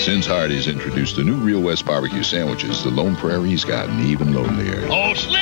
Since Hardee's introduced the new Real West barbecue sandwiches, the Lone Prairie's gotten even lonelier. Oh, Slim!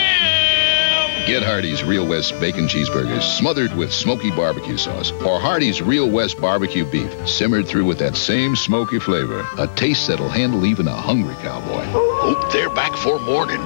Get Hardee's Real West bacon cheeseburgers smothered with smoky barbecue sauce, or Hardee's Real West barbecue beef simmered through with that same smoky flavor. A taste that'll handle even a hungry cowboy. Hope they're back for morning.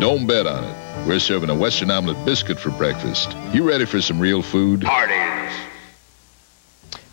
Don't bet on it. We're serving a Western omelet biscuit for breakfast. You ready for some real food? Hardee's.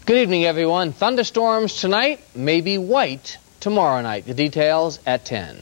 Good evening, everyone. Thunderstorms tonight, maybe white tomorrow night. The details at 10.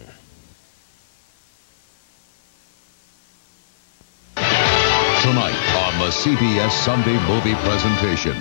Tonight on the CBS Sunday movie presentation.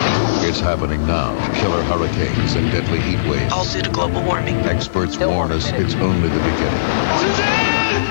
It's happening now. Killer hurricanes and deadly heat waves. All due to global warming. Experts warn us it's only the beginning.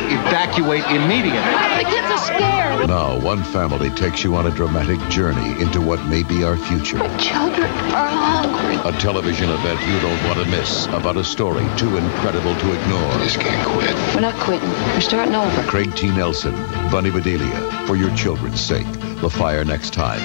Evacuate immediately. The kids are scared. Now, one family takes you on a dramatic journey into what may be our future. The children are hungry. A television event you don't want to miss about a story too incredible to ignore. Just can't quit. We're not quitting. We're starting over. Craig T. Nelson, Bonnie Bedelia, for your children's sake. The Fire next time.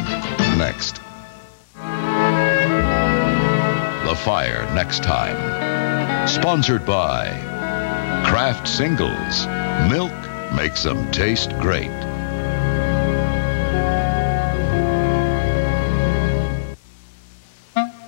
Next. The Fire next time. Sponsored by Kraft Singles. Milk makes them taste great.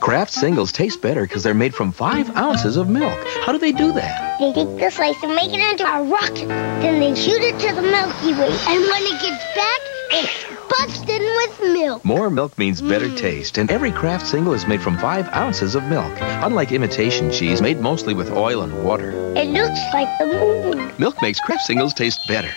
Kraft singles taste better because they're made from five ounces of milk. How do they do that? They take the slice and make it into a rocket. Then they shoot it to the Milky Way. And when it gets back, it's buzzed in with milk. More milk means better mm. taste, and every Kraft single is made from five ounces of milk. Unlike imitation cheese made mostly with oil and water. It looks like the moon. Milk makes Kraft singles taste better.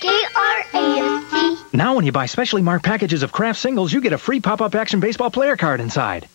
K-R-A-F-T. Now when you buy specially marked packages of Kraft singles, you get a free pop-up action baseball player card inside.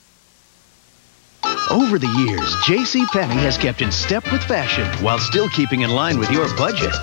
Over the years, J.C. Penney has kept in step with fashion while still keeping in line with your budget.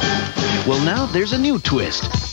Well, now there's a new twist.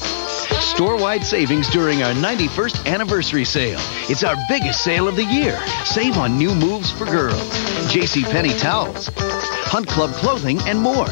Store-wide savings during our 91st anniversary sale. It's our biggest sale of the year. Save on new moves for girls, J.C. Penney towels, Hunt Club clothing, and more.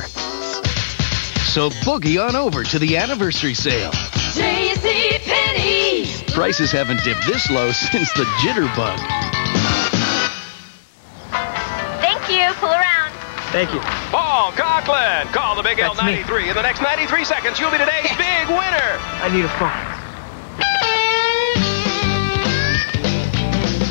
So boogie on over to the anniversary sale. J.C. Penney. Prices haven't dipped this low since the jitterbug. Thank you. Paul Conklin, call the Big That's. L93. In the next 93 seconds, you'll be today's big winner. I need a phone.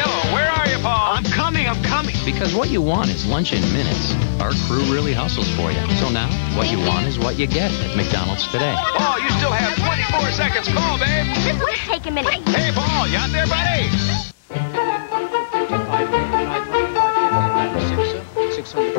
Hello, where are you, Paul? I'm coming, I'm coming. Because what you want is lunch in minutes. Our crew really hustles for you. So now, what you want is what you get at McDonald's today. Paul, you still have 24 seconds. Call, babe. This will take a minute. Hey, Paul, you out there, buddy?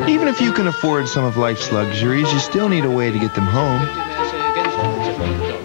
Even if you can afford some of life's luxuries, you still need a way to get them home.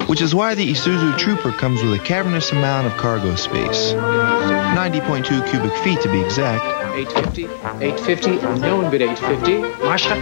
Which is why the Isuzu Trooper comes with a cavernous amount of cargo space. 90.2 cubic feet to be exact. 850, 850, no one bid 850. Masha,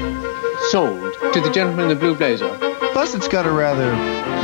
sold to the gentleman in the blue blazer. Plus, it's got a rather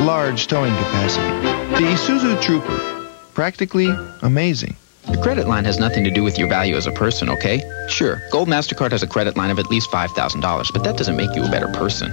large towing capacity. The Isuzu Trooper, practically amazing. Your credit line has nothing to do with your value as a person, okay? Sure, Gold MasterCard has a credit line of at least $5,000, but that doesn't make you a better person.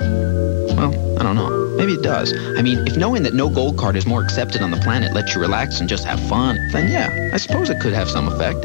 Well, I don't know. Maybe it does. I mean, if knowing that no gold card is more accepted on the planet lets you relax and just have fun, then yeah, I suppose it could have some effect.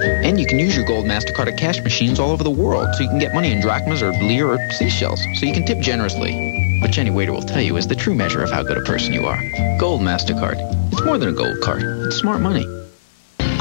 And you can use your Gold MasterCard at cash machines all over the world, so you can get money in drachmas or lire or seashells, so you can tip generously. Which any waiter will tell you is the true measure of how good a person you are. Gold MasterCard. It's more than a gold card. It's smart money.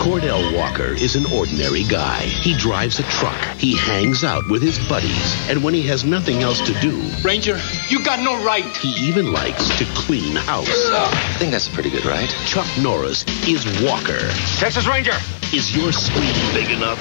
Cordell Walker is an ordinary guy. He drives a truck. He hangs out with his buddies. And when he has nothing else to do, Ranger, you got no right. he even likes to clean house. I think that's a pretty good right? Chuck Norris is Walker. Texas Ranger. Is your screen big enough?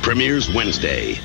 Premieres Wednesday.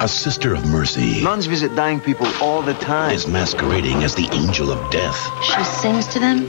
A sister of mercy Nuns visit dying people all the time. is masquerading as the angel of death. She sings to them,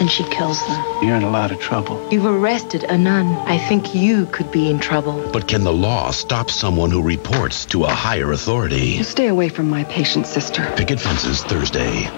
and she kills them. You're in a lot of trouble. You've arrested a nun. I think you could be in trouble. But can the law stop someone who reports to a higher authority? Stay away from my patient sister. Picket Fences Thursday.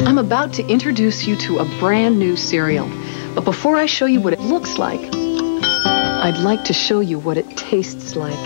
I'm about to introduce you to a brand new cereal. But before I show you what it looks like, I'd like to show you what it tastes like.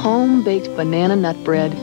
Home-baked banana nut bread.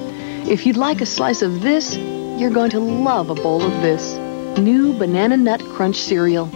If you'd like a slice of this, you're going to love a bowl of this. New Banana Nut Crunch cereal.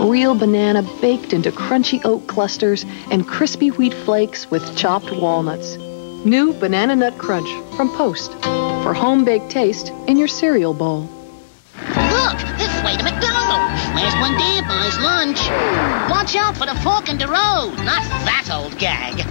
Real banana baked into crunchy oat clusters and crispy wheat flakes with chopped walnuts. New Banana Nut Crunch from Post for home baked taste in your cereal bowl. Look, this way to McDonald's. Last one there buys lunch. Watch out for the fork in the road, not that old gag.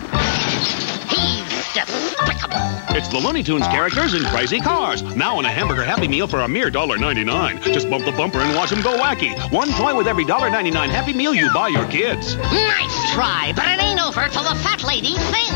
He's despicable. It's the Looney Tunes characters in Crazy Cars. Now in a hamburger Happy Meal for a mere $1.99. Just bump the bumper and watch them go wacky. One toy with every $1.99 Happy Meal you buy your kids. Nice try, but it ain't over till the fat lady sings.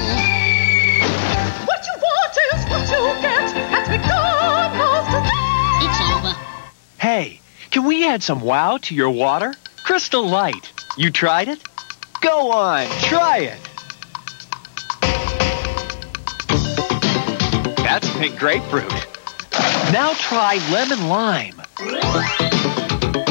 What you want is what you get at McDonald's today. It's over. Hey, can we add some wow to your water? Crystal Light. You tried it? Go on, try it. That's pink grapefruit. Now try lemon lime.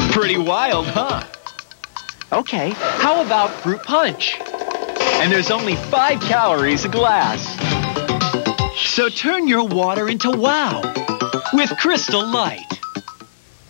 Pretty wild, huh? Okay, how about fruit punch? And there's only five calories a glass. So turn your water into wow with Crystal Light.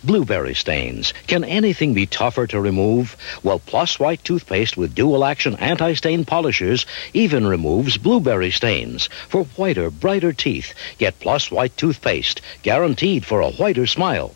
Blueberry stains. Can anything be tougher to remove? Well, Plus White toothpaste with dual action anti stain polishers even removes blueberry stains. For whiter, brighter teeth, get Plus White toothpaste, guaranteed for a whiter smile.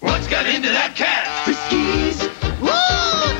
What's got into that cat? Friskies. Woo!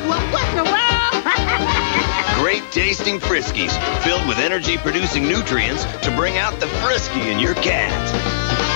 Well, what in the world? Great tasting Friskies, filled with energy producing nutrients to bring out the frisky in your cat.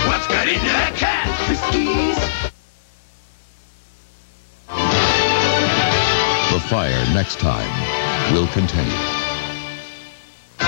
What's got into that cat? Friskies. The fire next time will continue.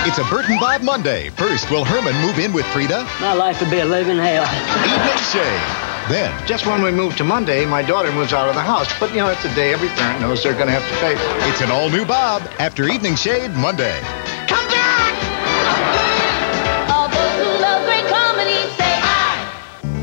It's a Burt and Bob Monday. First, will Herman move in with Frida? My life would be a living hell. Evening shade. Then, Just when we move to Monday, my daughter moves out of the house. But, you know, it's a day every parent knows they're going to have to face. it's an all-new Bob after Evening Shade Monday.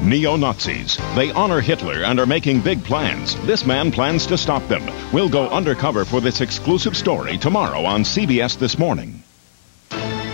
Neo-Nazis. They honor Hitler and are making big plans. This man plans to stop them. We'll go undercover for this exclusive story tomorrow on CBS This Morning.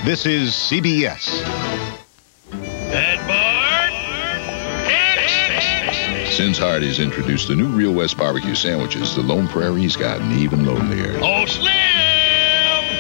This is CBS. Since Hardee's introduced the new Real West barbecue sandwiches, the Lone Prairie's gotten even lonelier. Oh, Slim!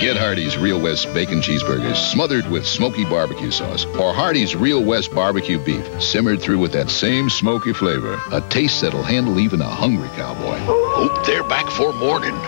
Get Hardee's Real West bacon cheeseburgers smothered with smoky barbecue sauce, or Hardee's Real West barbecue beef simmered through with that same smoky flavor. A taste that'll handle even a hungry cowboy. Hope they're back for morning.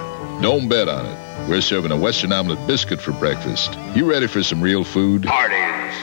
Don't bet on it. We're serving a Western omelet biscuit for breakfast. You ready for some real food? Hardee's.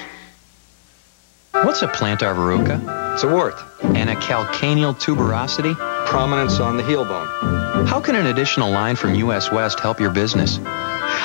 What's a plantar verruca? It's a wart. And a calcaneal tuberosity? Prominence on the heel bone. How can an additional line from US West help your business?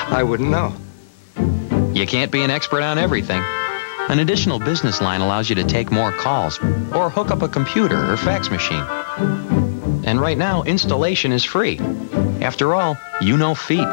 I wouldn't know. You can't be an expert on everything. An additional business line allows you to take more calls or hook up a computer or fax machine. And right now, installation is free. After all, you know feet.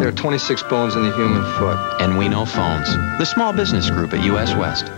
There are 26 bones in the human foot. And we know phones. The small business group at US West.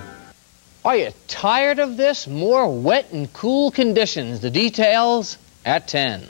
Are you tired of this? More wet and cool conditions. The details at 10.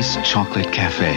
Viennese Chocolate Cafe.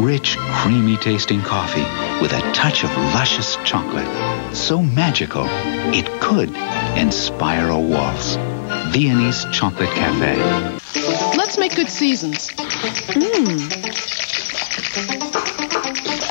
Rich, creamy tasting coffee with a touch of luscious chocolate. So magical, it could inspire a waltz. Viennese Chocolate Cafe. Let's make good seasons. Mmm.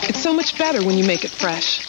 It's so much better when you make it fresh.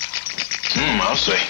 Hmm, I'll say.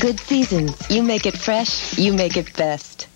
Good seasons. You make it fresh, you make it best.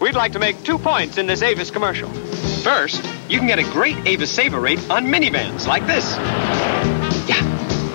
We'd like to make two points in this Avis commercial. First, you can get a great Avis saver rate on minivans like this. Yeah.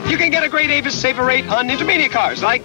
You can get a great Avis saver rate on intermediate cars like.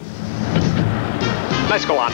Let's go on.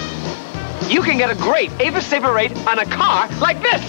You can get a great Avis saver rate on a car like this.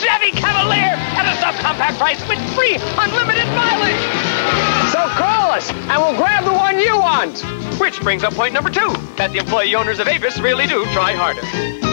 Chevy Cavalier at a subcompact price with free unlimited mileage. So call us and we'll grab the one you want. Which brings up point number two, that the employee owners of Avis really do try harder.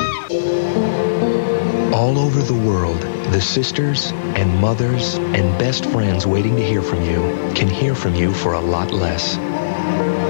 All over the world, the sisters and mothers and best friends waiting to hear from you can hear from you for a lot less.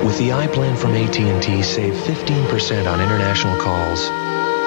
With the iPlan from AT&T, save 15% on international calls.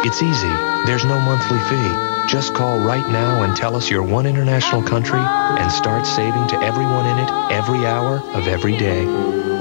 It's easy. There's no monthly fee. Just call right now and tell us your one international country and start saving to everyone in it every hour of every day.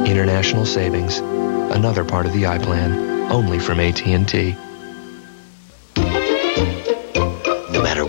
International savings. Another part of the iPlan. Only from AT&T.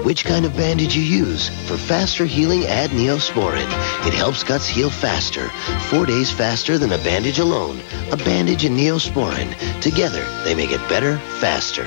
Which kind of bandage you use. For faster healing, add Neosporin. It helps cuts heal faster. Four days faster than a bandage alone. A bandage and Neosporin. Together, they make it better, faster.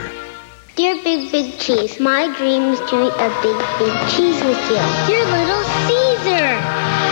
Dear Big Big Cheese, my dream is to eat a big big cheese with you. Dear Little Caesar.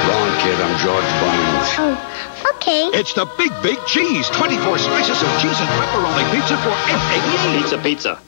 Wrong, kid. I'm George Barnes. Oh, okay. It's the Big Big Cheese. 24 slices of cheese and pepperoni pizza for $8.88. Pizza, pizza.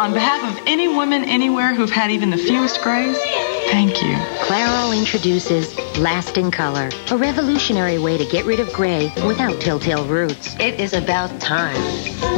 On behalf of any women anywhere who've had even the fewest grays, thank you. Clairol introduces Lasting Color, a revolutionary way to get rid of gray without telltale roots. It is about time.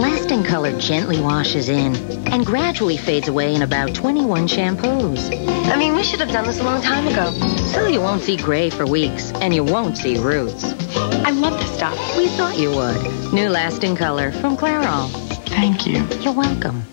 Lasting Color gently washes in and gradually fades away in about 21 shampoos. I mean, we should have done this a long time ago. So you won't see gray for weeks, and you won't see roots. I love this stuff. We thought you would. New Lasting Color from Clairol. Thank you. You're welcome.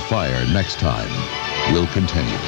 Fire next time will continue.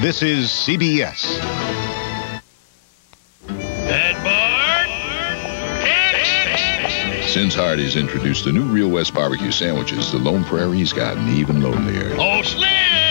This is CBS. Since Hardee's introduced the new Real West barbecue sandwiches, the Lone Prairie's gotten even lonelier. Oh, Slim!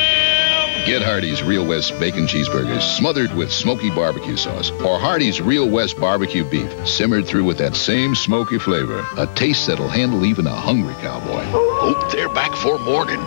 Get Hardee's Real West bacon cheeseburgers smothered with smoky barbecue sauce, or Hardee's Real West barbecue beef simmered through with that same smoky flavor. A taste that'll handle even a hungry cowboy. Hope they're back for morning.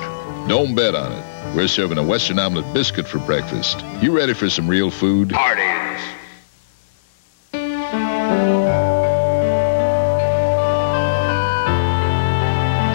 Don't bet on it. We're serving a Western omelet biscuit for breakfast. You ready for some real food? Hardee's.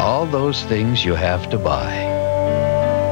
All those things you have to buy.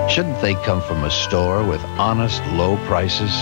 Shouldn't they come from a store with honest, low prices?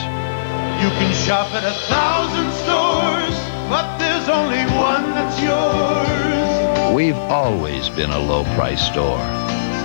You can shop at a thousand stores, but there's only one that's yours. We've always been a low price store.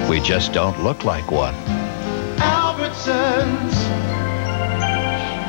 We just don't look like one. Albertsons,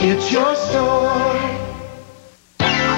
it's your store.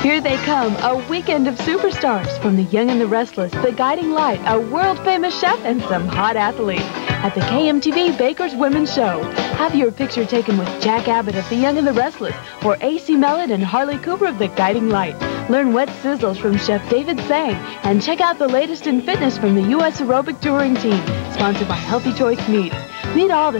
Here they come, a weekend of superstars from The Young and the Restless, The Guiding Light, a world-famous chef, and some hot athletes at the KMTV Baker's Women's Show. Have your picture taken with Jack Abbott of The Young and the Restless or AC Mallet and Harley Cooper of The Guiding Light. Learn wet sizzles from Chef David Sang and check out the latest in fitness from the U.S. Aerobic Touring Team, sponsored by Healthy Choice Meats. Meet all the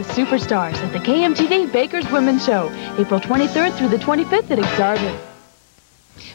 superstars at the KMTV Baker's Women's Show, April 23rd through the 25th at Ak-Sar-Ben.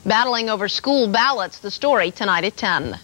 Battling over school ballots, the story tonight at 10.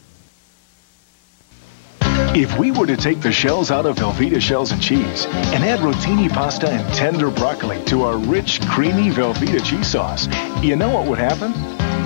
If we were to take the shells out of Velveeta shells and cheese and add rotini pasta and tender broccoli to our rich, creamy Velveeta cheese sauce, you know what would happen?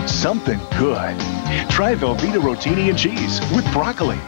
Something good. Try Velveeta rotini and cheese with broccoli.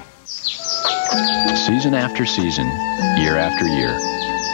Season after season, year after year,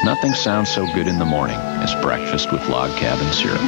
nothing sounds so good in the morning as breakfast with log cabin syrup.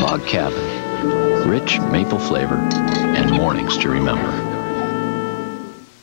Log cabin, rich maple flavor, and mornings to remember.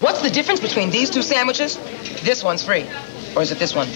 What's the difference between these two sandwiches? This one's free. Or is it this one?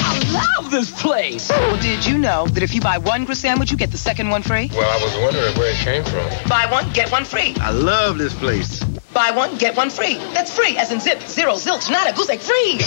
I love this place. Well, did you know that if you buy one grist sandwich, you get the second one free? Well, I was wondering where it came from. Buy one, get one free. I love this place. Buy one, get one free. That's free, as in zip, zero, zilch, nada, goose egg free.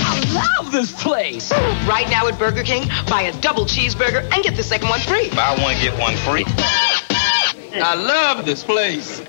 I love this place. Right now at Burger King, buy a double cheeseburger and get the second one free. Buy one, get one free. I love this place.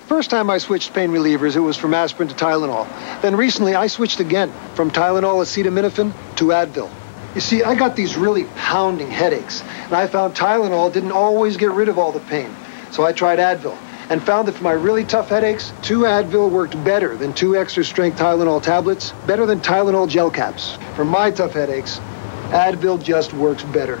First time I switched pain relievers, it was from aspirin to Tylenol. Then recently, I switched again from Tylenol acetaminophen to Advil. You see, I got these really pounding headaches, and I found Tylenol didn't always get rid of all the pain. So I tried Advil and found that for my really tough headaches, two Advil worked better than two extra strength Tylenol tablets, better than Tylenol gel caps. For my tough headaches, Advil just works better.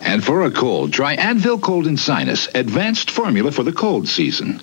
And for a cold, try Advil Cold and Sinus, advanced formula for the cold season.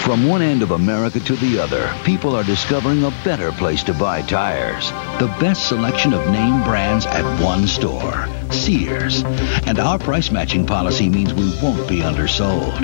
From one end of America to the other, people are discovering a better place to buy tires. The best selection of name brands at one store, Sears. And our price matching policy means we won't be undersold.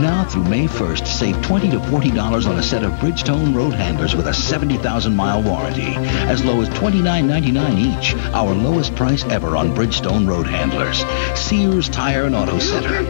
Now through May 1st, save 20 to $40 on a set of Bridgestone road handlers with a 70,000 mile warranty. As low as $29.99 each, our lowest price ever on Bridgestone road handlers. Sears Tire and Auto Center.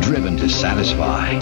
Driven to satisfy.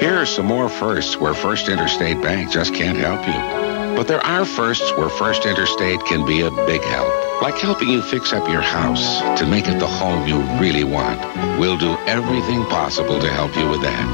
Here are some more firsts where First Interstate Bank just can't help you. But there are firsts where First Interstate can be a big help. Like helping you fix up your house to make it the home you really want. We'll do everything possible to help you with that.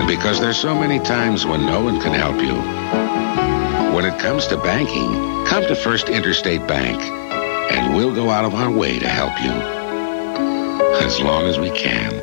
And because there's so many times when no one can help you, when it comes to banking, come to First Interstate Bank, and we'll go out of our way to help you. As long as we can.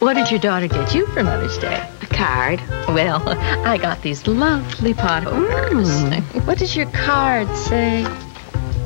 What did your daughter get you for Mother's Day? A card. Well, I got these lovely pot holders. Mm. What does your card say?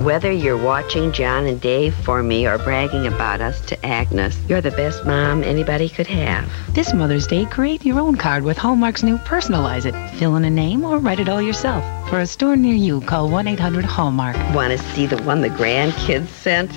Whether you're watching John and Dave for me or bragging about us to Agnes, you're the best mom anybody could have. This Mother's Day, create your own card with Hallmark's new Personalize It. Fill in a name or write it all yourself. For a store near you, call 1-800-HALLMARK. Want to see the one the grandkids sent?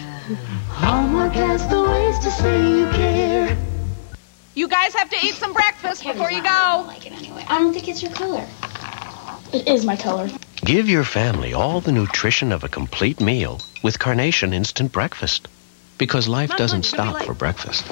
Hallmark has the ways to say you care. You guys have to eat some breakfast before you go. I don't like it anyway. I don't think it's your color. It is my color. Give your family all the nutrition of a complete meal with Carnation Instant Breakfast. Because life doesn't stop for breakfast.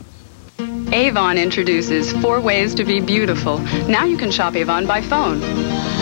Avon introduces four ways to be beautiful. Now you can shop Avon by phone,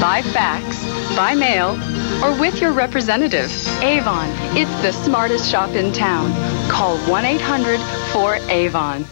by fax, by mail, or with your representative. Avon, it's the smartest shop in town. Call 1-800-4AVON.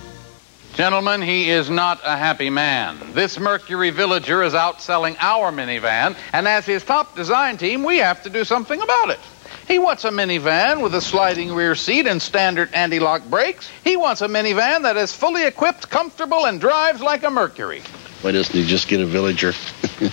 Gentlemen, he is not a happy man. This Mercury Villager is outselling our minivan, and as his top design team, we have to do something about it. He wants a minivan with a sliding rear seat and standard anti-lock brakes. He wants a minivan that is fully equipped, comfortable, and drives like a Mercury. Why doesn't he just get a Villager?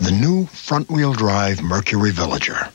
The new front-wheel drive Mercury Villager.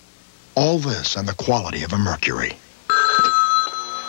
All this and the quality of a Mercury.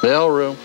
Bell room.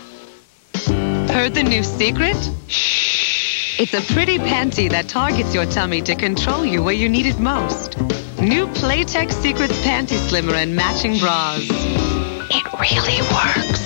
Heard the new secret? Shh. It's a pretty panty that targets your tummy to control you where you need it most. New Playtex Secrets Panty Slimmer and matching bras. It really works.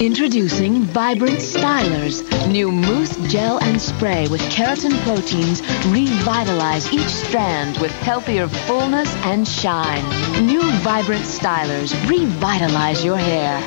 Introducing Vibrant Stylers. New mousse, gel, and spray with keratin proteins revitalize each strand with healthier fullness and shine. New Vibrant Stylers revitalize your hair.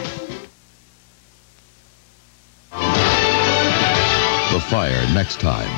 Fire next time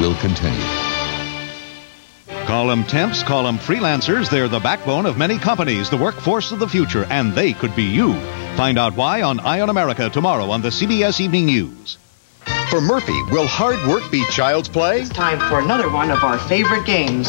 will continue. Call them temps, call them freelancers. They're the backbone of many companies, the workforce of the future, and they could be you. Find out why on Eye on America tomorrow on the CBS Evening News. For Murphy, will hard work be child's play? It's time for another one of our favorite games.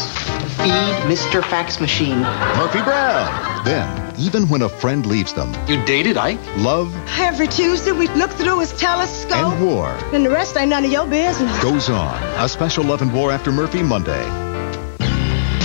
Feed Mr. Fax Machine. Murphy Brown. Then, even when a friend leaves them. You dated Ike? Love Every Tuesday we look through his telescope. and war And the rest ain't none of your business. goes on. A special Love and War after Murphy Monday.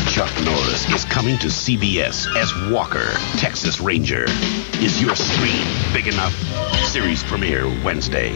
Chuck Norris is coming to CBS as Walker, Texas Ranger. Is your screen big enough? Series premiere Wednesday.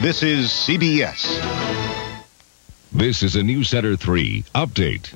This is CBS. This is a News Center 3 update.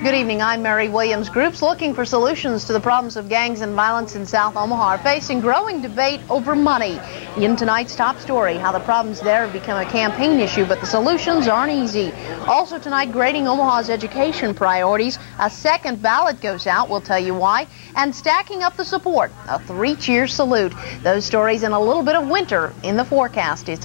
Good evening. I'm Mary Williams. Groups looking for solutions to the problems of gangs and violence in South Omaha are facing growing debate over money. In tonight's top story, how the problems there have become a campaign issue, but the solutions aren't easy. Also tonight, grading Omaha's education priorities. A second ballot goes out. We'll tell you why. And stacking up the support. A three-cheer salute. Those stories and a little bit of winter in the forecast. It's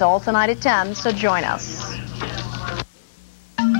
all tonight at 10, so join us.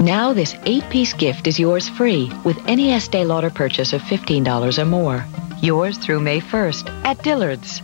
Now this eight-piece gift is yours free with any Estee Lauder purchase of $15 or more. Yours through May 1st at Dillard's.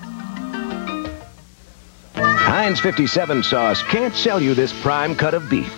Heinz 57 sauce can't sell you this prime cut of beef,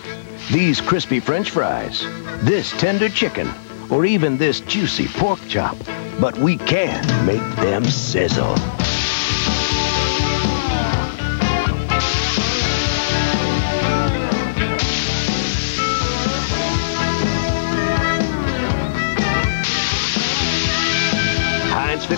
these crispy french fries, this tender chicken, or even this juicy pork chop. But we can make them sizzle.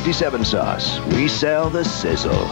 57 sauce. We sell the sizzle.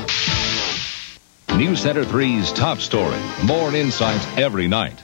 News Center 3's top story. More insights every night.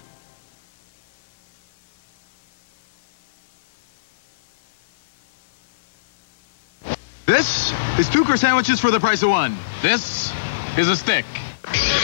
This is two core sandwiches for the price of one. This is a stick. I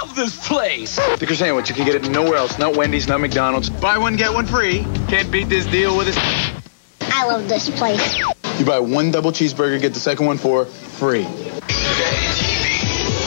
love this place. Sticker sandwich. You can get it nowhere else. Not Wendy's, not McDonald's. Buy one, get one free. Can't beat this deal with a... I love this place. You buy one double cheeseburger, get the second one for free.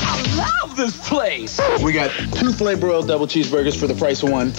I love this place. We got two filet broiled double cheeseburgers for the price of one.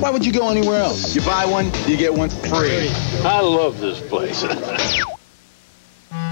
Why would you go anywhere else? You buy one, you get one free. I love this place.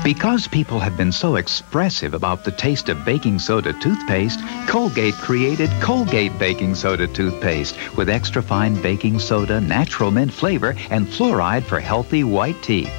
Because people have been so expressive about the taste of baking soda toothpaste, Colgate created Colgate Baking Soda Toothpaste with extra fine baking soda, natural mint flavor, and fluoride for healthy white teeth.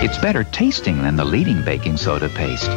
It's better tasting than the leading baking soda paste.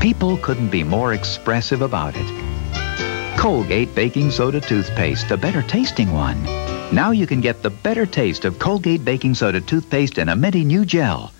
People couldn't be more expressive about it. Colgate Baking Soda Toothpaste, the better tasting one. Now you can get the better taste of Colgate Baking Soda Toothpaste in a minty new gel.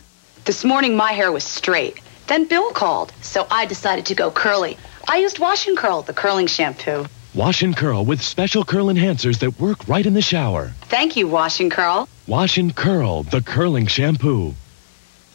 This morning, my hair was straight. Then Bill called, so I decided to go curly. I used Wash and Curl, the curling shampoo. Wash and curl with special curl enhancers that work right in the shower. Thank you, Wash and Curl. Wash and curl, the curling shampoo.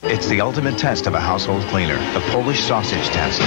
It's the ultimate test of a household cleaner, the Polish sausage test.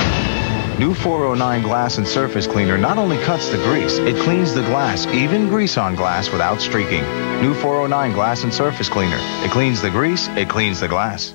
New 409 glass and surface cleaner not only cuts the grease, it cleans the glass, even grease on glass without streaking. New 409 glass and surface cleaner. It cleans the grease, it cleans the glass.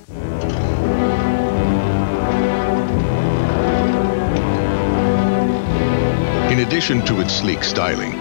In addition to its sleek styling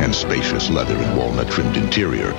and spacious leather and walnut-trimmed interior,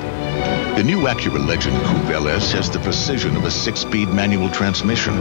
the new Acura Legend Coupe LS has the precision of a six-speed manual transmission,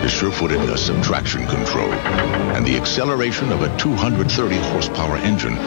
the sure-footedness uh, of traction control, and the acceleration of a 230-horsepower engine.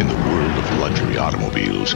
In the world of luxury automobiles,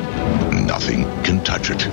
nothing can touch it.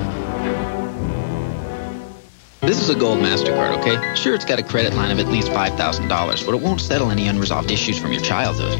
This is a Gold MasterCard, okay? Sure, it's got a credit line of at least $5,000, but it won't settle any unresolved issues from your childhood.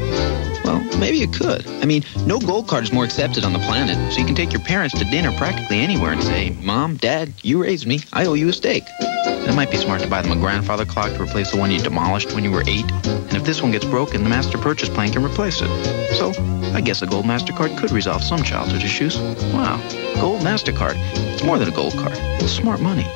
Well, maybe it could. I mean, no gold card is more accepted on the planet, so you can take your parents to dinner practically anywhere and say, Mom, Dad, you raised me. I owe you a steak. It might be smart to buy them a grandfather clock to replace the one you demolished when you were eight. And if this one gets broken, the master purchase plan can replace it. So, I guess a gold MasterCard could resolve some childhood issues. Wow, gold MasterCard. It's more than a gold card. It's smart money.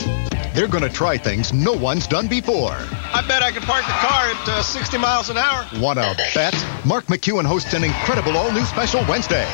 They're going to try things no one's done before. I bet I can park the car at uh, 60 miles an hour. Want to bet? Mark McEwen hosts an incredible all-new special Wednesday.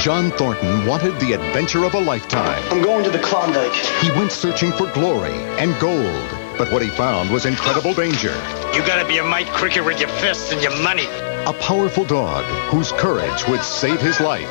John Thornton wanted the adventure of a lifetime. I'm going to the Klondike. He went searching for glory and gold. But what he found was incredible danger. You gotta be a mite quicker with your fists and your money. A powerful dog whose courage would save his life.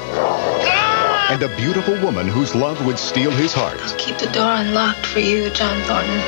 And a beautiful woman whose love would steal his heart. Keep the door unlocked for you, John Thornton.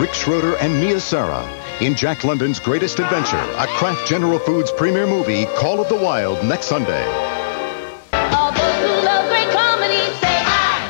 Rick Schroder and Mia Sara in Jack London's Greatest Adventure, a Kraft General Foods premiere movie, Call of the Wild, next Sunday. All those who love great comedies say hi.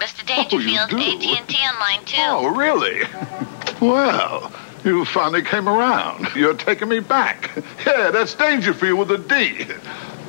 Mr. Oh, Dangerfield, AT&T on line two. Oh, really? well, you finally came around. You're taking me back. Yeah, that's Dangerfield with a D.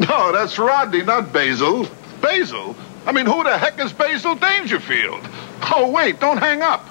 No, that's Rodney, not Basil. Basil? I mean, who the heck is Basil Dangerfield? Oh, wait, don't hang up.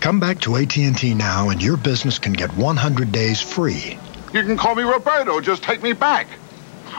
Come back to AT&T now and your business can get 100 days free. You can call me Roberto. Just take me back.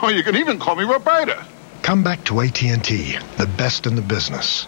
Oh, you can even call me Roberta. Come back to AT&T, the best in the business.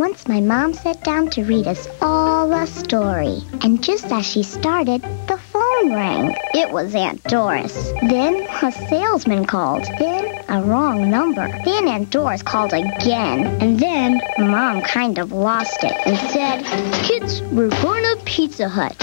Once my mom sat down to read us all a story. And just as she started, the phone rang. It was Aunt Doris. Then a salesman called. Then a wrong number. Then Aunt Doris called again. And then Mom kind of lost it and said, Kids, we're going to Pizza Hut.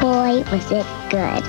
Boy, was it good.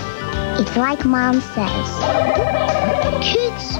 It's like Mom says. Kids,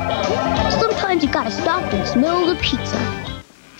sometimes you gotta stop and smell the pizza.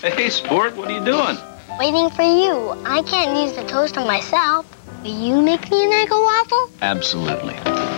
Hey, sport, what are you doing? Waiting for you. I can't use the toaster myself. Will you make me an egg waffle? Absolutely.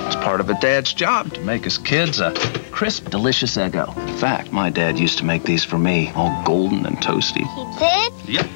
It's part of a dad's job to make his kids a crisp, delicious Eggo. In fact, my dad used to make these for me, all golden and toasty. He did? Yep.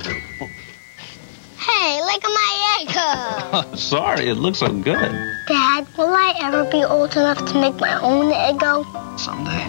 Hey, look at my Eggo. Sorry, it looks so good. Dad, will I ever be old enough to make my own Eggo? Someday.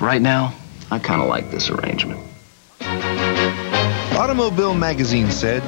Right now, I kind of like this arrangement. Automobile Magazine said,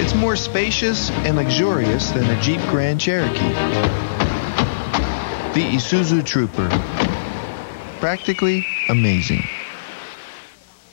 it's more spacious and luxurious than a Jeep Grand Cherokee. The Isuzu Trooper. Practically amazing.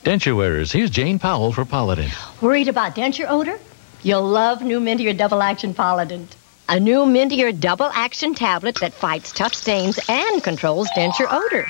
Denture wearers, here's Jane Powell for Polident. Worried about denture odor? You'll love new Mintier Double Action Polident. A new Mintier Double Action tablet that fights tough stains and controls denture odor.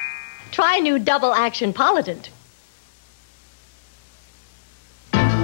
Try new Double Action Polident.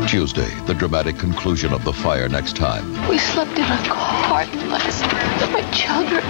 Tuesday, the dramatic conclusion of The Fire Next Time. We slept in a garden last night. My children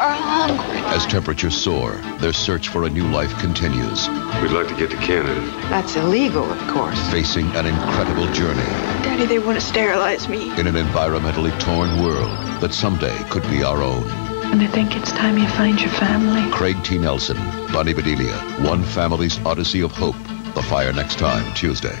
are hungry. As temperatures soar, their search for a new life continues. We'd like to get to Canada. That's illegal, of course. Facing an incredible journey. Daddy, they want to sterilize me. In an environmentally torn world that someday could be our own. And I think it's time you find your family. Craig T. Nelson, Bonnie Bedelia, One Family's Odyssey of Hope. The Fire Next Time, Tuesday.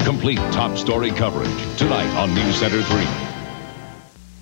Complete top story coverage tonight on News Center 3.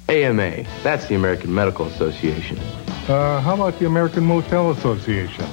AMA, that's the American Medical Association. Uh, how about the American Motel Association?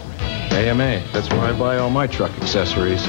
AMA, that's where I buy all my truck accessories.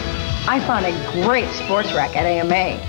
I found a great sports rack at AMA.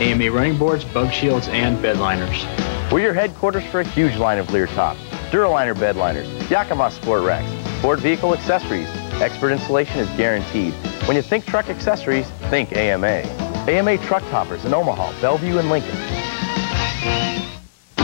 AMA running boards, bug shields, and bed liners. We're your headquarters for a huge line of Leer tops, Duraliner bed liners, Yakima sport racks, Ford vehicle accessories. Expert installation is guaranteed. When you think truck accessories, think AMA. AMA truck toppers in Omaha, Bellevue, and Lincoln.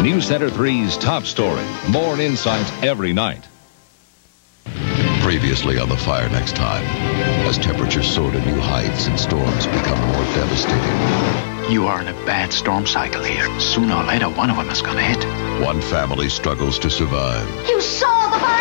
News Center 3's top story. More insights every night. Previously on The Fire Next Time, as temperatures soar to new heights and storms become more devastating. You are in a bad storm cycle here. Sooner or later, one of them is going to hit. One family struggles to survive. You saw the bayou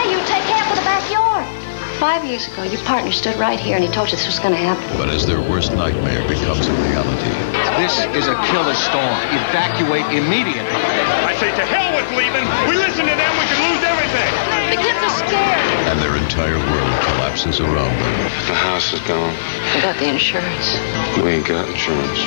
Five years ago, your partner stood right here and he told you this was going to happen. But as their worst nightmare becomes a reality. This is a killer storm. Evacuate immediately. I say to hell with leaving. We listen to them, we could lose everything. The kids are scared. And their entire world collapses around them. The house is gone. I got the insurance. We ain't got insurance.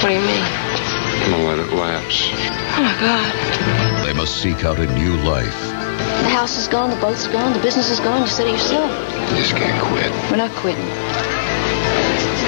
What do you mean? I'm gonna let it lapse. Oh my God. They must seek out a new life. The house is gone, the boat's gone, the business is gone. You said it yourself. You just can't quit. We're not quitting.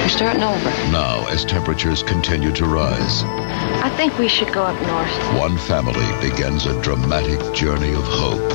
We're starting over. Now, as temperatures continue to rise, I think we should go up north. one family begins a dramatic journey of hope.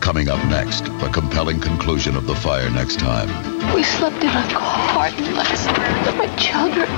Coming up next, the compelling conclusion of the fire next time. We slept in a garden last night. My children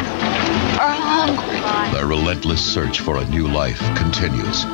are hungry. Their relentless search for a new life continues.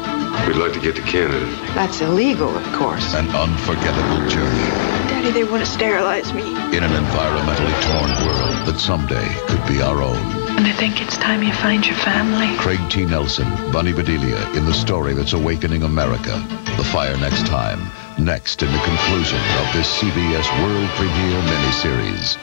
We'd like to get to Canada. That's illegal, of course. An unforgettable journey Daddy, they want to sterilize me. in an environmentally torn world that someday could be our own. And I think it's time you find your family. Craig T. Nelson, Bonnie Bedelia in the story that's awakening America. The Fire Next Time. Next in the conclusion of this CBS World Premiere miniseries.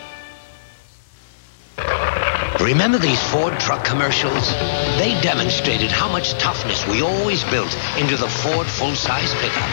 Remember these Ford truck commercials? They demonstrated how much toughness we always built into the Ford full-size pickup.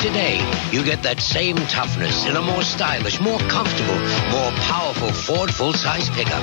Today, you get that same toughness in a more stylish, more comfortable, more powerful Ford full-size pickup.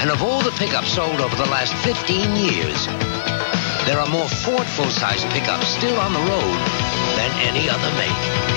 And of all the pickups sold over the last 15 years, there are more Ford full-size pickups still on the road than any other make.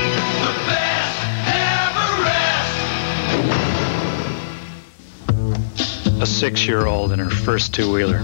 A six-year-old in her first two-wheeler.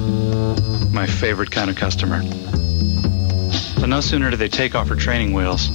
My favorite kind of customer. But no sooner do they take off her training wheels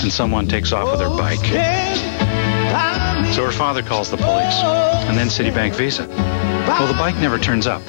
than someone takes off with her bike. So her father calls the police, and then Citibank Visa. Well, the bike never turns up,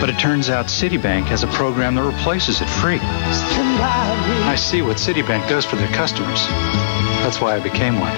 but it turns out Citibank has a program that replaces it free. I see what Citibank does for their customers. That's why I became one.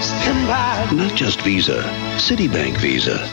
Not just Visa, Citibank Visa.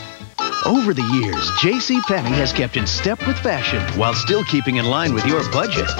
Over the years, J.C. Penney has kept in step with fashion while still keeping in line with your budget.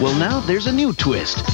Well, now there's a new twist.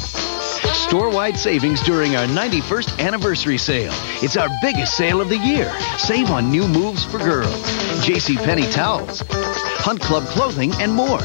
Store-wide savings during our 91st anniversary sale. It's our biggest sale of the year. Save on new moves for girls, J.C. Penney towels, Hunt Club clothing, and more.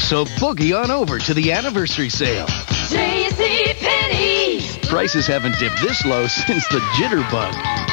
So boogie on over to the anniversary sale. J.C. Penney. Prices haven't dipped this low since the jitterbug.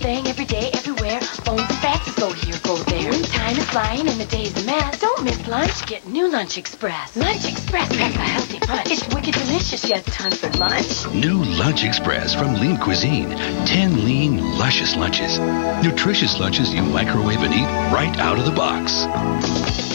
Thing every day, everywhere. Phones and faxes go here, go there. Time is flying and the day's a mess. Don't miss lunch. Get new Lunch Express. Lunch Express packs a healthy punch. It's wicked delicious, yet time for lunch. New Lunch Express from Lean Cuisine. 10 lean, luscious lunches. Nutritious lunches you microwave and eat right out of the box.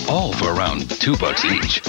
All for around two bucks each.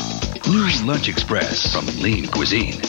New Lunch Express from Lean Cuisine.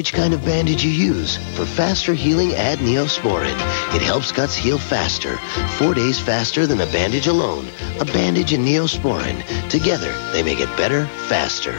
Which which kind of bandage you use. For faster healing, add Neosporin. It helps cuts heal faster, four days faster than a bandage alone. A bandage and Neosporin. Together, they make it better, faster.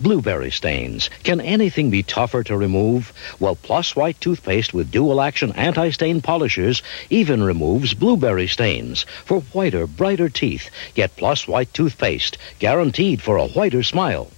Blueberry stains. Can anything be tougher to remove? Well, Plus White toothpaste with dual action anti stain polishers even removes blueberry stains. For whiter, brighter teeth, get Plus White toothpaste, guaranteed for a whiter smile.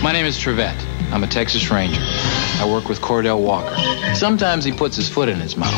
My name is Trevette. I'm a Texas Ranger. I work with Cordell Walker. Sometimes he puts his foot in his mouth.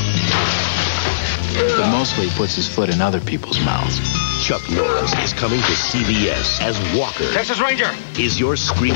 But mostly he puts his foot in other people's mouths. Chuck Norris is coming to CBS as Walker. Texas Ranger! Is your scream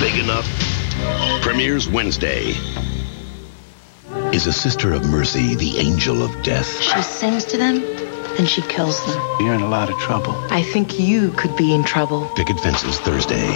big enough? Premieres Wednesday. Is a sister of mercy the angel of death? She sings to them and she kills them. You're in a lot of trouble. I think you could be in trouble. Picket fences Thursday.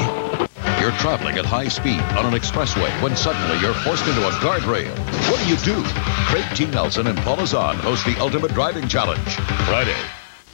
You're traveling at high speed on an expressway when suddenly you're forced into a guardrail. What do you do? Craig T. Nelson and Paula Zahn host the Ultimate Driving Challenge. Friday.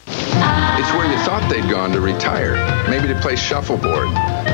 It's where you thought they'd gone to retire, maybe to play shuffleboard,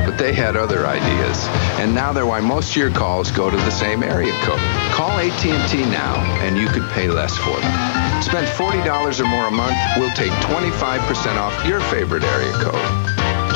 but they had other ideas. And now they're why most of your calls go to the same area code. Call AT&T now, and you could pay less for them. Spend $40 or more a month, we'll take 25% off your favorite area code,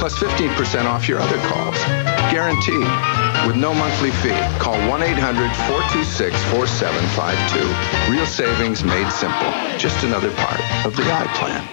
plus 15% off your other calls. Guaranteed, with no monthly fee. Call 1-800-426-4752. Real savings made simple. Just another part of the I plan.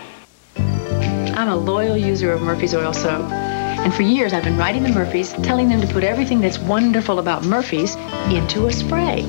I'm a loyal user of Murphy's Oil Soap. And for years, I've been writing the Murphys, telling them to put everything that's wonderful about Murphy's into a spray.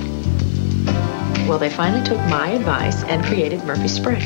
Well, they finally took my advice and created Murphy Spray.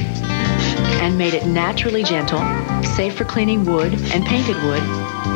And made it naturally gentle, safe for cleaning wood and painted wood,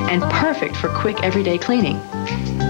and perfect for quick everyday cleaning.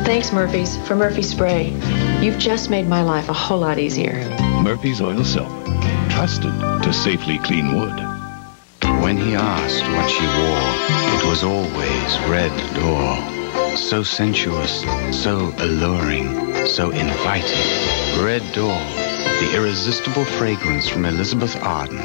Thanks, Murphy's, for Murphy Spray. You've just made my life a whole lot easier. Murphy's Oil Soap. Trusted to safely clean wood. When he asked what she wore, it was always red door. So sensuous, so alluring, so inviting. Red door, the irresistible fragrance from Elizabeth Arden.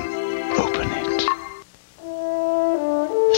Open it.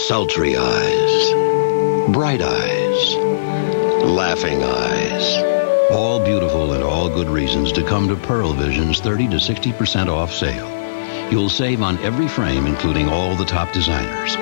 Sultry eyes, bright eyes, laughing eyes. All beautiful and all good reasons to come to Pearle Vision's 30 to 60% off sale. You'll save on every frame, including all the top designers.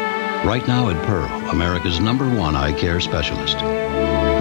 Right now at Pearle, America's number one eye care specialist.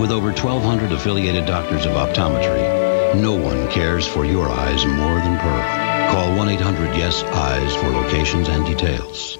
With over 1,200 affiliated doctors of optometry, no one cares for your eyes more than Pearle. Call 1-800-YES-EYES for locations and details.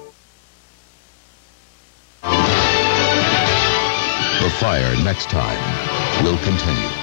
Fire next time will continue.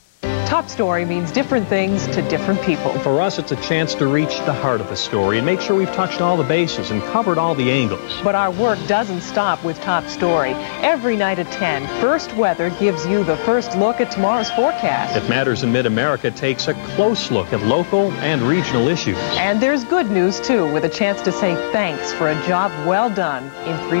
Top story means different things to different people. For us, it's a chance to reach the heart of the story and make sure we've touched all the bases and covered all the angles. But our work doesn't stop with Top Story. Every night at 10, First Weather gives you the first look at tomorrow's forecast. It Matters in Mid-America takes a close look at local and regional issues. And there's good news, too, with a chance to say thanks for a job well done in three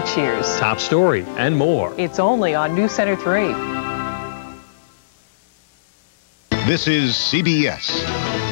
cheers. Top Story and more. It's only on News Center 3. This is CBS.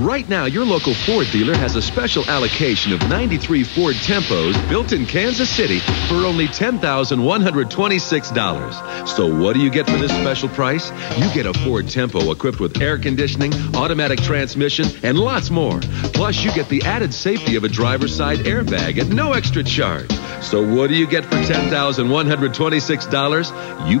Right now, your local Ford dealer has a special allocation of 93 Ford Tempos built in Kansas City for only $10,126. So what do you get for this special price? You get a Ford Tempo equipped with air conditioning, automatic transmission, and lots more. Plus, you get the added safety of a driver's side airbag at no extra charge. So what do you get for $10,126? You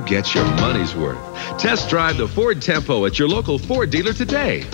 get your money's worth. Test drive the Ford Tempo at your local Ford dealer today.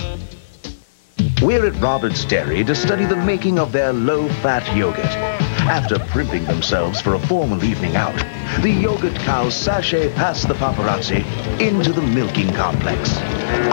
We're at Robert's Dairy to study the making of their low-fat yogurt. After primping themselves for a formal evening out, the yogurt cows sashay past the paparazzi into the milking complex.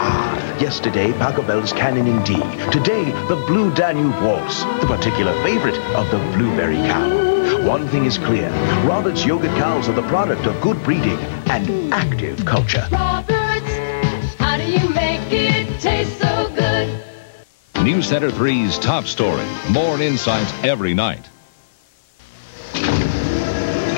Ah, yesterday Pachelbel's Canon in D. Today, the Blue Danube Waltz, the particular favorite of the blueberry cow. One thing is clear, Robert's yogurt cows are the product of good breeding and active culture. Roberts, how do you make it taste so? News Center 3's top story. More insights every night.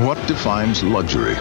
What defines luxury?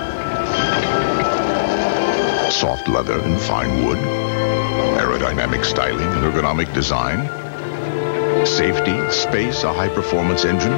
Soft leather and fine wood? Aerodynamic styling and ergonomic design? Safety, space, a high-performance engine?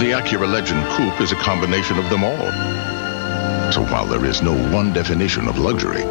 The Acura Legend Coupe is a combination of them all. So while there is no one definition of luxury,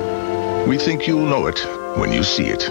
we think you'll know it when you see it.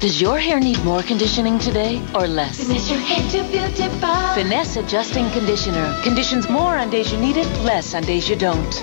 Does your hair need more conditioning today or less? Finesse your hair to beautify. Finesse Adjusting Conditioner. Conditions more on days you need it, less on days you don't.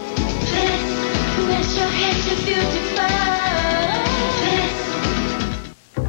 Finesse your hair to beautify.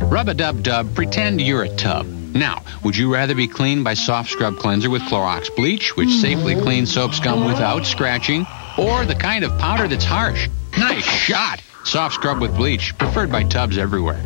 Rub-a-dub-dub, pretend you're a tub. Now, would you rather be cleaned by Soft Scrub Cleanser with Clorox bleach, which safely cleans soap scum without scratching, or the kind of powder that's harsh? Nice shot! Soft Scrub with bleach, preferred by tubs everywhere.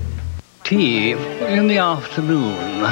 Tea in the afternoon.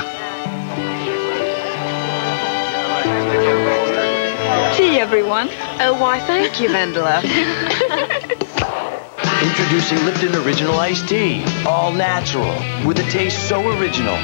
Tea, everyone. Oh, why, thank you, Vendela. Introducing Lipton Original Iced Tea. All natural, with a taste so original.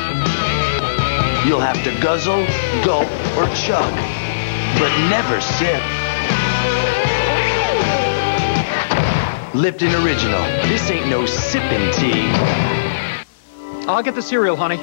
You'll have to guzzle, gulp, or chug, but never sip. Lipton Original. This ain't no sipping tea. I'll get the cereal, honey.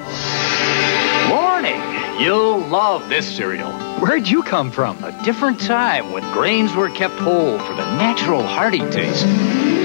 Morning. You'll love this cereal. Where'd you come from? A different time when grains were kept whole for the natural hearty taste.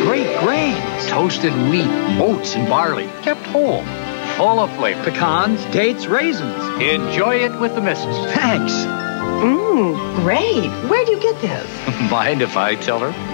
Great grains. Toasted wheat, oats, and barley kept whole. Full of flavor. Pecans, dates, raisins. Enjoy it with the missus. Thanks. Mmm, great. Where'd you get this? Mind if I tell her?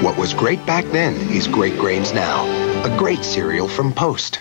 What was great back then is great grains now. A great cereal from Post.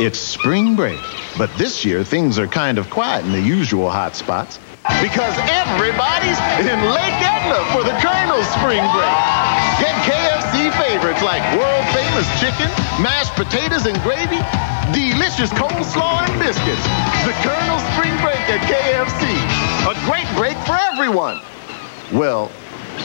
It's spring break, but this year things are kind of quiet in the usual hot spots. Because everybody's in Lake Etna for the Colonel's spring break. Get KFC favorites like world famous chicken, mashed potatoes and gravy, delicious coleslaw and biscuits. The Colonel's spring break at KFC. A great break for everyone. Well,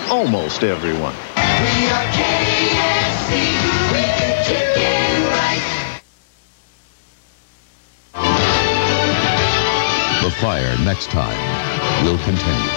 almost everyone. The fire next time will continue.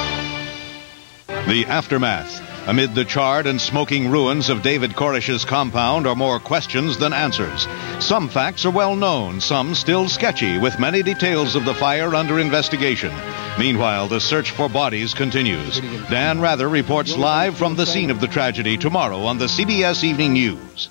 The aftermath. Amid the charred and smoking ruins of David Koresh's compound are more questions than answers. Some facts are well known, some still sketchy, with many details of the fire under investigation. Meanwhile, the search for bodies continues. Dan Rather reports live from the scene of the tragedy tomorrow on the CBS Evening News.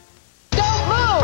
Don't move!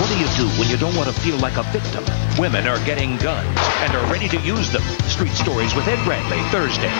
What do you do when you don't want to feel like a victim? Women are getting guns and are ready to use them. Street Stories with Ed Bradley, Thursday.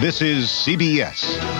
This is CBS.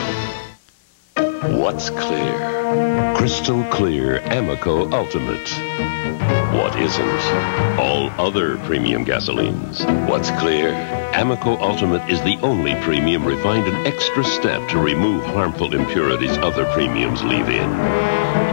What's clear? Crystal clear Amoco Ultimate. What isn't? All other premium gasolines. What's clear? Amoco Ultimate is the only premium refined an extra step to remove harmful impurities other premiums leave in.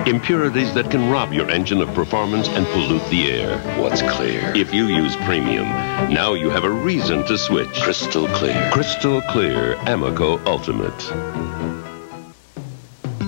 Impurities that can rob your engine of performance and pollute the air. What's clear? If you use premium, now you have a reason to switch. Crystal clear. Crystal clear Amoco Ultimate.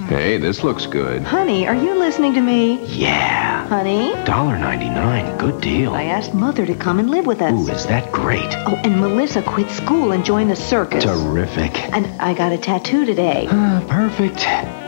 Hey, this looks good. Honey, are you listening to me? Yeah. Honey? $1.99. Good deal. I asked Mother to come and live with us. Ooh, is that great? Oh, and Melissa quit school and joined the circus. Terrific. And I got a tattoo today. Ah, perfect.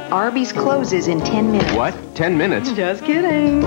Arby's closes in 10 minutes. What? Ten minutes? Just kidding.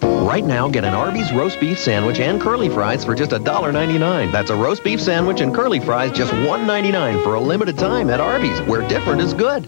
Right now, get an Arby's roast beef sandwich and curly fries for just $1.99. That's a roast beef sandwich and curly fries just $1.99 for a limited time at Arby's, where different is good.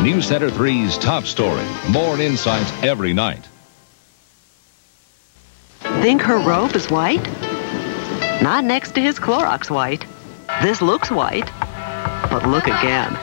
News Center 3's top story. More insights every night. Think her robe is white? Not next to his Clorox white. This looks white, but look again.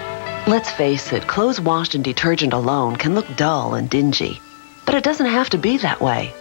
Let's face it, clothes washed in detergent alone can look dull and dingy. But it doesn't have to be that way.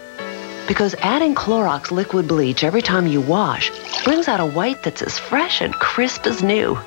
Because adding Clorox liquid bleach every time you wash brings out a white that's as fresh and crisp as new.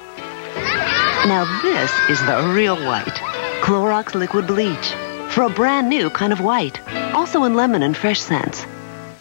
Now this is the real white. Clorox liquid bleach. For a brand new kind of white. Also in lemon and fresh scents.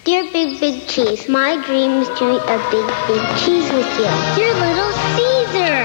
Dear Big Big Cheese, my dream is to eat a big big cheese with you. Dear Little Caesar.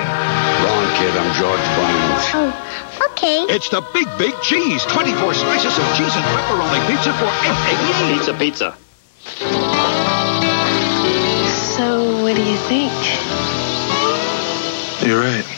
Wrong, kid. I'm George Barnes. Oh, okay. It's the Big Big Cheese. 24 slices of cheese and pepperoni pizza for F-A-E. Pizza, pizza. So, what do you think? You're right.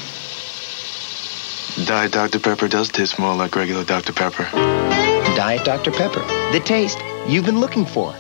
Diet Dr. Pepper does taste more like regular Dr. Pepper. Diet Dr. Pepper. The taste you've been looking for.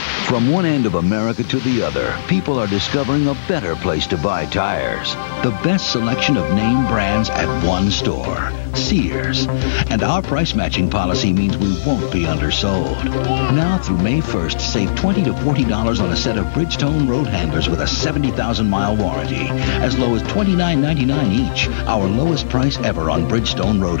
From one end of America to the other, people are discovering a better place to buy tires. The best selection of name brands at one store. Sears. And our price matching policy means we won't be undersold. Now through May 1st, save 20 to $40 on a set of Bridgestone road handlers with a 70,000 mile warranty. As low as $29.99 each. Our lowest price ever on Bridgestone road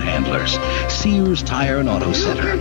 handlers. Sears Tire and Auto Center.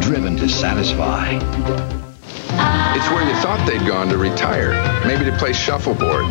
Driven to satisfy. It's where you thought they'd gone to retire, maybe to play shuffleboard,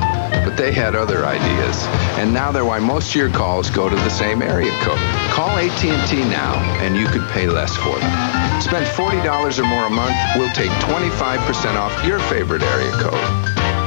but they had other ideas. And now they're why most of your calls go to the same area code. Call AT&T now, and you could pay less for them. Spend $40 or more a month, we'll take 25% off your favorite area code,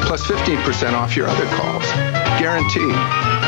plus 15% off your other calls. Guaranteed,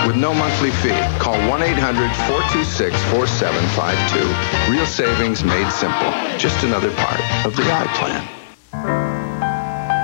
with no monthly fee. Call 1-800-426-4752. Real savings made simple. Just another part of the I plan.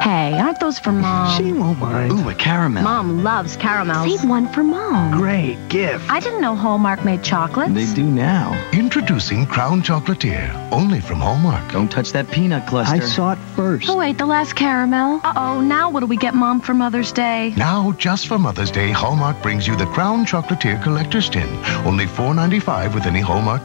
Hey, aren't those for Mom? She won't mind. Ooh, a caramel. Mom loves caramels. Save one for Mom. Great gift. I didn't know Hallmark made chocolates. They do now. Introducing Crown Chocolatier, only from Hallmark. Don't touch that peanut cluster. I saw it first. Who ate the last caramel? Uh-oh, now what do we get Mom for Mother's Day? Now, just for Mother's Day, Hallmark brings you the Crown Chocolatier Collector's Tin. Only $4.95 with any Hallmark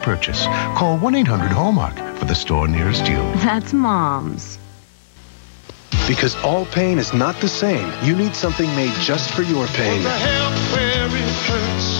purchase. Call 1-800-HALLMARK for the store nearest you. That's Mom's. Because all pain is not the same. You need something made just for your pain.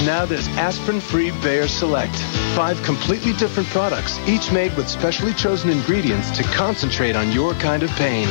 Now there's aspirin-free Bayer Select. Five completely different products, each made with specially chosen ingredients to concentrate on your kind of pain.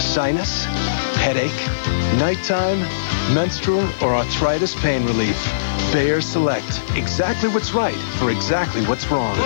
Sinus, headache, nighttime, menstrual, or arthritis pain relief. Bayer Select. Exactly what's right for exactly what's wrong.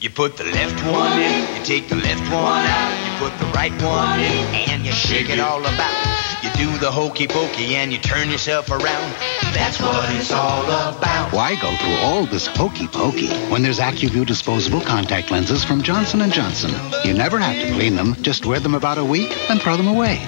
You put the left one in, you take the left one out, you put the right one in, and you shake it all about. You do the hokey pokey and you turn yourself around. That's what it's all about. Why go through all this hokey pokey when there's Acuvue disposable contact lenses from Johnson & Johnson? You never have to clean them. Just wear them about a week and throw them away.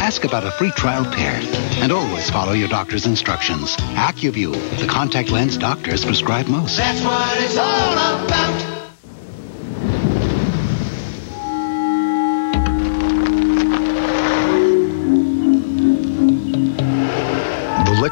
Ask about a free trial pair and always follow your doctor's instructions. Acuvue, the contact lens doctors prescribe most. That's what it's all about.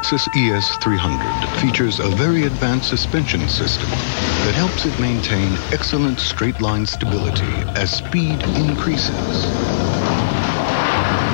Lexus ES300 features a very advanced suspension system that helps it maintain excellent straight-line stability as speed increases,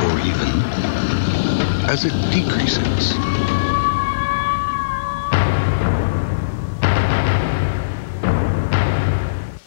or even as it decreases.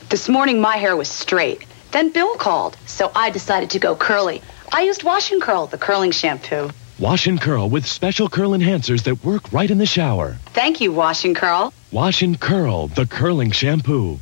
This morning, my hair was straight. Then Bill called, so I decided to go curly. I used Wash and Curl, the curling shampoo. Wash and curl with special curl enhancers that work right in the shower. Thank you, Wash and Curl. Wash and curl, the curling shampoo.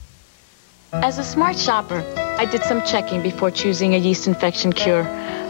As a smart shopper, I did some checking before choosing a yeast infection cure.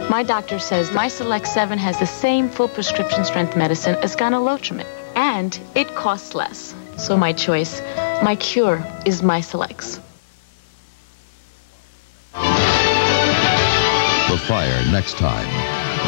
My doctor says Mycelex-7 has the same full prescription strength medicine as Gyne-Lotrimin, and it costs less. So my choice, my cure, is Mycelex. The fire next time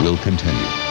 will continue.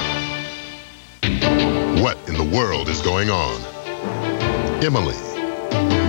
What in the world is going on? Emily,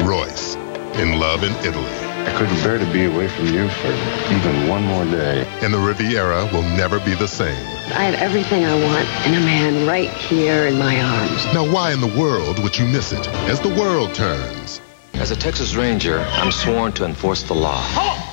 Royce, in love in Italy. I couldn't bear to be away from you for even one more day. And the Riviera will never be the same. I have everything I want in a man right here in my arms. Now, why in the world would you miss it as the world turns? As a Texas Ranger, I'm sworn to enforce the law.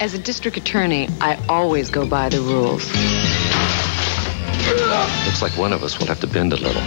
As a district attorney, I always go by the rules. Looks like one of us will have to bend a little.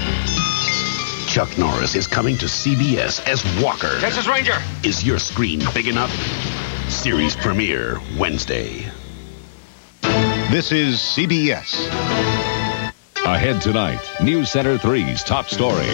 Chuck Norris is coming to CBS as Walker. Texas Ranger! Is your screen big enough? Series premiere Wednesday. This is CBS. Ahead tonight, News Center 3's top story.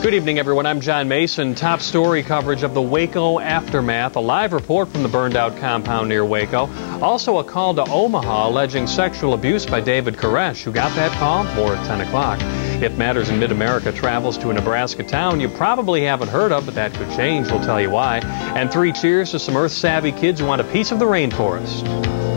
Good evening, everyone. I'm John Mason. Top story coverage of the Waco aftermath. A live report from the burned out compound near Waco. Also, a call to Omaha alleging sexual abuse by David Koresh. Who got that call? More at 10 o'clock. If Matters in Mid America travels to a Nebraska town you probably haven't heard of, but that could change. We'll tell you why. And three cheers to some earth savvy kids who want a piece of the rainforest.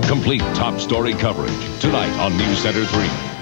Complete top story coverage tonight on News Center 3.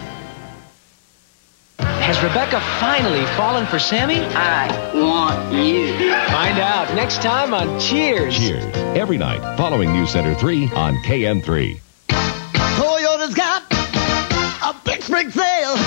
Has Rebecca finally fallen for Sammy? I want you. Find out next. next time on Cheers. Cheers. Every night following News Center 3 on KM3. Toyota's got a big spring sale.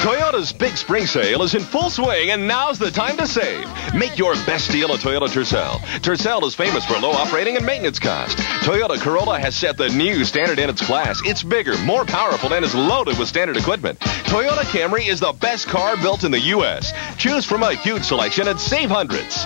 Toyota's Big Spring Sale is in full swing, and now's the time to save. Make your best deal at Toyota Tercel. Tercel is famous for low operating and maintenance cost. Toyota Corolla has set the new standard in its class. It's bigger, more powerful, and is loaded with standard equipment. Toyota Camry is the best car built in the U.S. Choose from a huge selection and save hundreds.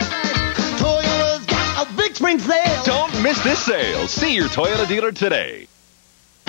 Toyota's got a big spring sale. Don't miss this sale. See your Toyota dealer today.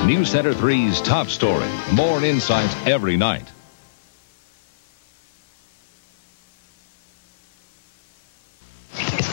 News Center 3's top story. More insights every night.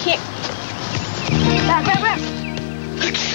Can't. Back, back, back.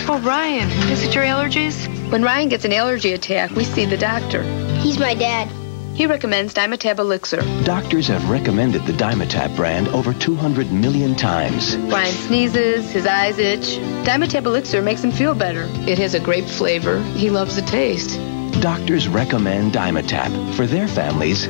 Oh, Ryan, is it your allergies? When Ryan gets an allergy attack, we see the doctor. He's my dad. He recommends Dimetapp Elixir. Doctors have recommended the Dimetapp brand over 200 million times. Ryan sneezes, his eyes itch. Dimetapp Elixir makes him feel better. It has a grape flavor. He loves the taste. Doctors recommend Dimetapp for their families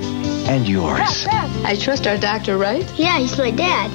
and yours. I trust our doctor, right? Yeah, he's my dad.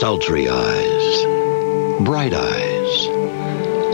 Sultry eyes, bright eyes,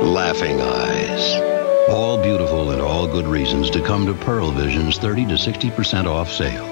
laughing eyes. All beautiful and all good reasons to come to Pearle Vision's 30 to 60% off sale.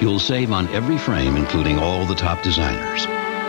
You'll save on every frame, including all the top designers.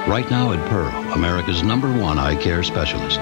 Right now at Pearle, America's number one eye care specialist.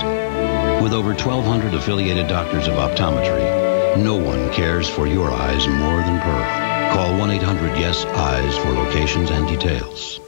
With over 1,200 affiliated doctors of optometry, no one cares for your eyes more than Pearle. Call 1-800-YES-EYES for locations and details.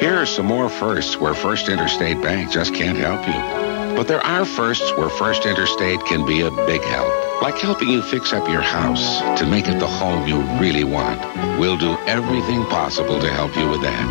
Here are some more firsts where First Interstate Bank just can't help you. But there are firsts where First Interstate can be a big help, like helping you fix up your house to make it the home you really want. We'll do everything possible to help you with that.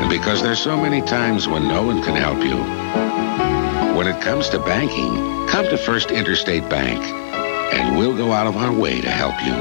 And because there's so many times when no one can help you, when it comes to banking, come to First Interstate Bank, and we'll go out of our way to help you.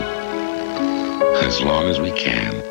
As long as we can.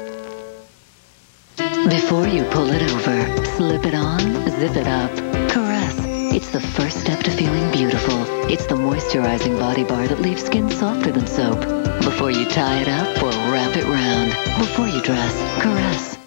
Before you pull it over, slip it on, zip it up. Caress. It's the first step to feeling beautiful. It's the moisturizing body bar that leaves skin softer than soap. Before you tie it up or wrap it round. Before you dress, caress.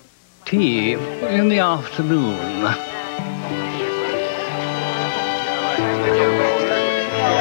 Tea in the afternoon.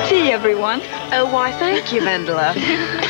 Tea, everyone. Oh, why, thank you, Vendela.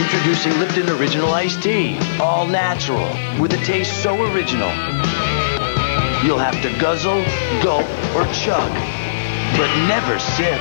Introducing Lipton Original Iced Tea. All natural, with a taste so original. You'll have to guzzle, gulp, or chug, but never sip.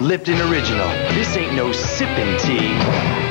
Lipton Original. This ain't no sipping tea.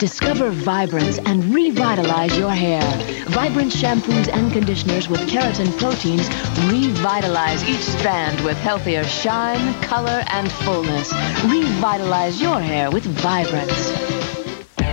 Discover vibrance and revitalize your hair. Vibrant shampoos and conditioners with keratin proteins revitalize each strand with healthier shine, color, and fullness. Revitalize your hair with Vibrance.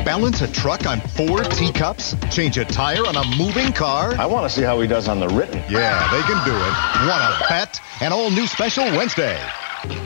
Balance a truck on four teacups? Change a tire on a moving car? I want to see how he does on the written. Yeah, they can do it. Want to bet? An all new special Wednesday.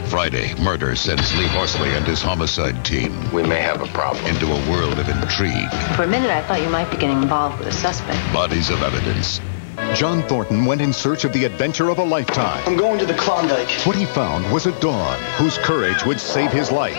Friday, murder sends Lee Horsley and his homicide team. We may have a problem. Into a world of intrigue. For a minute, I thought you might be getting involved with a suspect. Bodies of evidence. John Thornton went in search of the adventure of a lifetime. I'm going to the Klondike. What he found was a dawn whose courage would save his life.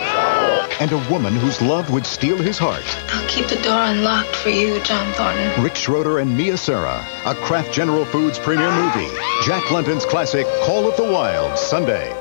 And a woman whose love would steal his heart. I'll keep the door unlocked for you, John Thornton. Rick Schroder and Mia Sara, a Kraft General Foods premiere movie. Jack London's classic Call of the Wild, Sunday.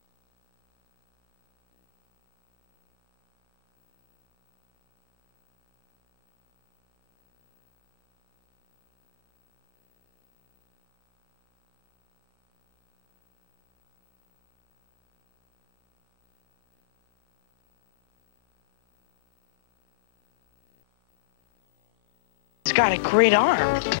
Got a great arm.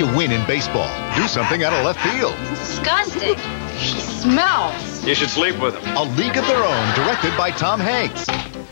You win in baseball? Do something out of left field. Disgusting. He smells. You should sleep with him. A League of Their Own, directed by Tom Hanks.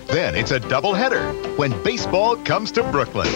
Then it's a doubleheader when baseball comes to Brooklyn.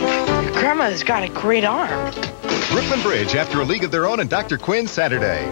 Your grandmother's got a great arm. Brooklyn Bridge after a League of Their Own and Dr. Quinn Saturday.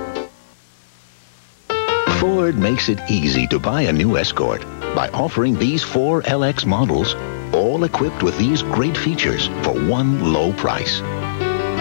Ford makes it easy to buy a new Escort by offering these four LX models, all equipped with these great features for one low price.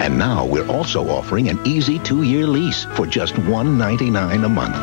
And now we're also offering an easy two-year lease for just 199 a month.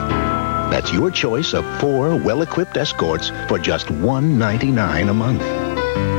That's your choice of four well-equipped Escorts for just 199 a month.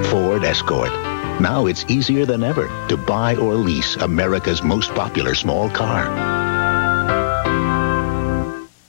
Ford Escort. Now it's easier than ever to buy or lease America's most popular small car.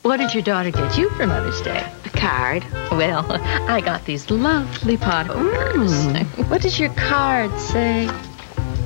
What did your daughter get you for Mother's Day? A card. Well, I got these lovely pot holders. Mm. what does your card say?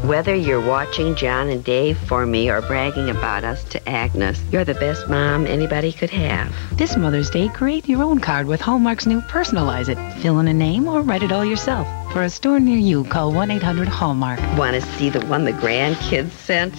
Whether you're watching John and Dave for me or bragging about us to Agnes, you're the best mom anybody could have. This Mother's Day, create your own card with Hallmark's new Personalize It. Fill in a name or write it all yourself. For a store near you, call 1-800-HALLMARK. Want to see the one the grandkids sent?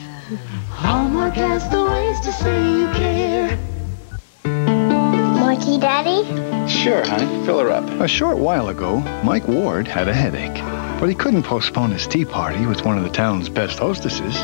Hallmark has the ways to say you care. More tea, Daddy? Sure, honey. Fill her up. A short while ago, Mike Ward had a headache, but he couldn't postpone his tea party with one of the town's best hostesses,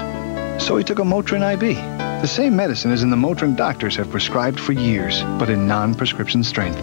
so he took a Motrin IB. The same medicine as in the Motrin doctors have prescribed for years, but in non-prescription strength.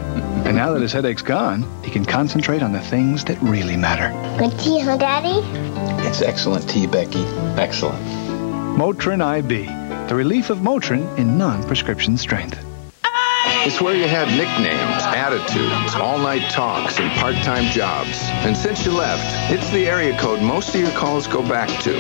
And now that his headache's gone, he can concentrate on the things that really matter. Good tea, huh, Daddy? It's excellent tea, Becky. Excellent. Motrin IB, the relief of Motrin in non-prescription strength. It's where you had nicknames, attitudes, all-night talks, and part-time jobs. And since you left, it's the area code most of your calls go back to.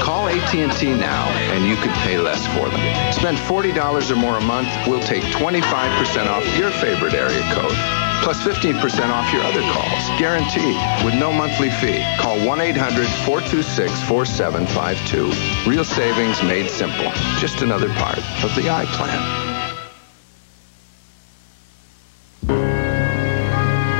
Call AT&T now, and you could pay less for them. Spend $40 or more a month, we'll take 25% off your favorite area code. Plus 15% off your other calls, guaranteed, with no monthly fee. Call 1-800-426-4752. Real savings made simple. Just another part of the I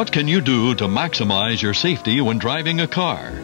What can you do to maximize your safety when driving a car?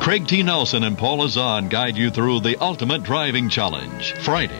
Craig T. Nelson and Paula Zahn guide you through the Ultimate Driving Challenge, Friday.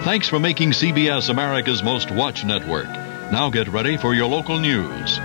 Thanks for making CBS America's most watched network. Now get ready for your local news.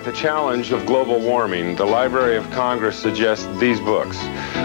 About the challenge of global warming, the Library of Congress suggests these books.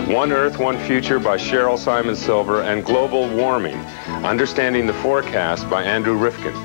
One Earth, One Future by Cheryl Simon Silver and Global Warming, Understanding the Forecast by Andrew Revkin.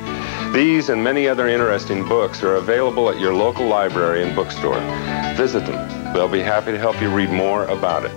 These and many other interesting books are available at your local library and bookstore. Visit them. They'll be happy to help you read more about it.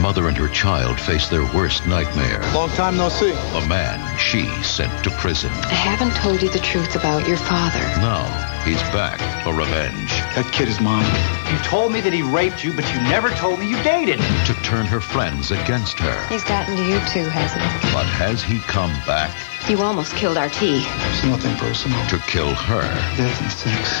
Mother and her child face their worst nightmare. Long time no see. A man she sent to prison. I haven't told you the truth about your father. Now he's back for revenge. That kid is mine. You told me that he raped you, but you never told me you dated him. To turn her friends against her. He's gotten to you too, hasn't he? But has he come back You almost killed our tea. It's nothing personal. to kill her? Death and sex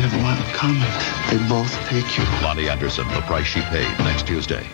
have a lot in common. They both take you. Loni Anderson, The Price She Paid, next Tuesday.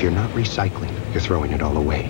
If you're not recycling, you're throwing it all away.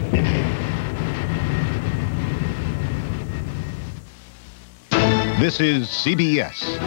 This is CBS.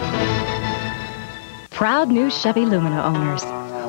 Proud new Chevy Lumina owners.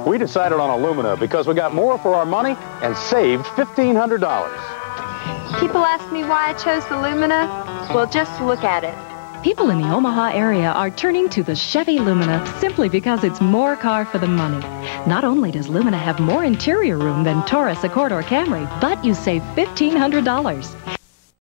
We decided on a Lumina because we got more for our money and saved $1,500. People ask me why I chose the Lumina. Well, just look at it. People in the Omaha area are turning to the Chevy Lumina simply because it's more car for the money. Not only does Lumina have more interior room than Taurus, Accord, or Camry, but you save $1,500.